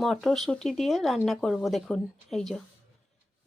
মটরশুঁটি দিয়ে রান্না করব, দেখুন, এই যে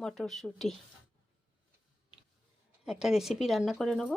মটরশুঁটি। একটা রেসিপি রান্না করে নেব।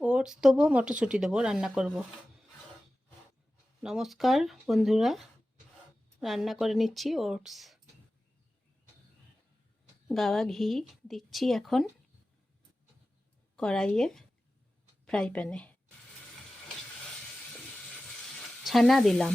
ওটস দেবো, মটরশুঁটি দেবো, রান্না করব। নমস্কার বন্ধুরা, রান্না করে নিচ্ছি ওটস। গাওয়া ঘি দিচ্ছি এখন কড়াইয়ে ফ্রাই প্যানে। ছানা দিলাম।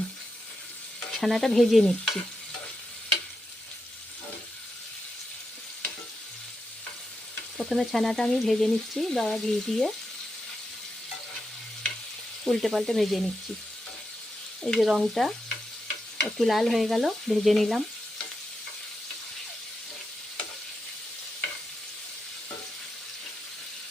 ছানাটা ভেজে নিচ্ছি। প্রথমে ছানাটা আমি ভেজে নিচ্ছি গাওয়া ঘি দিয়ে। উল্টে পাল্টে ভেজে নিচ্ছি। এই যে রঙটা একটু লাল হয়ে গেল, ভেজে নিলাম।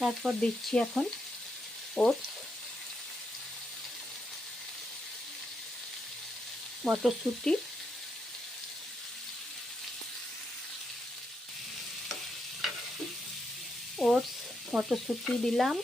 তারপর দিচ্ছি এখন ওটস মটরশুঁটি। ওটস, মটরশুঁটি দিলাম।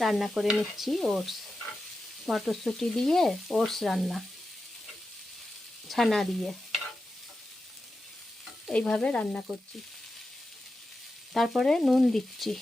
রান্না করে নিচ্ছি ওটস। মটরশুঁটি দিয়ে ওটস রান্না। ছানা দিয়ে। এইভাবে রান্না করছি। তারপরে নুন দিচ্ছি।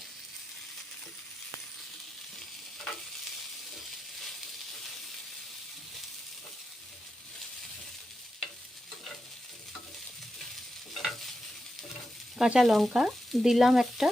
কাঁচা লঙ্কা দিলাম একটা।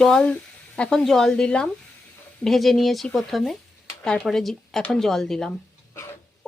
জল, এখন জল দিলাম, ভেজে নিয়েছি প্রথমে, তারপরে এখন জল দিলাম।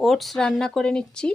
ওটস রান্না করে নিচ্ছি,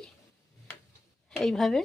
এইভাবে,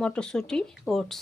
মটরশুঁটি, ওটস।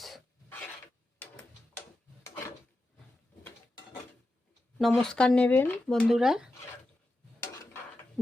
নমস্কার নেবেন বন্ধুরা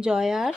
জয়ার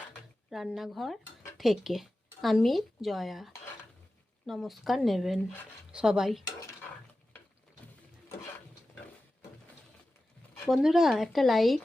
রান্নাঘর থেকে আমি জয়া। নমস্কার, নেবেন সবাই। বন্ধুরা, একটা লাইক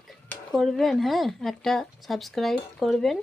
করবেন হ্যাঁ? একটা সাবস্ক্রাইব করবেন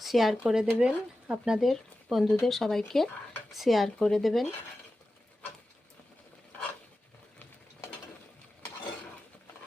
শেয়ার করে দেবেন। আপনাদের বন্ধুদের সবাইকে শেয়ার করে দেবেন।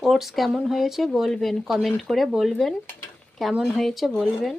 ওটস কেমন হয়েছে বলবেন কমেন্ট করে বলবেন। কেমন হয়েছে বলবেন?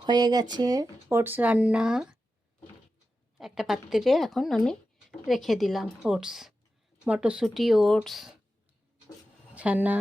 হয়ে গেছে ওটস রান্না। একটা পাত্রে এখন আমি রেখে দিলাম ওটস। মটরশুঁটি, ওটস, ছানা,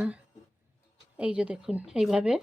এই যে দেখুন, এইভাবে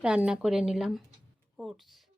রান্না করে নিলাম ওটস।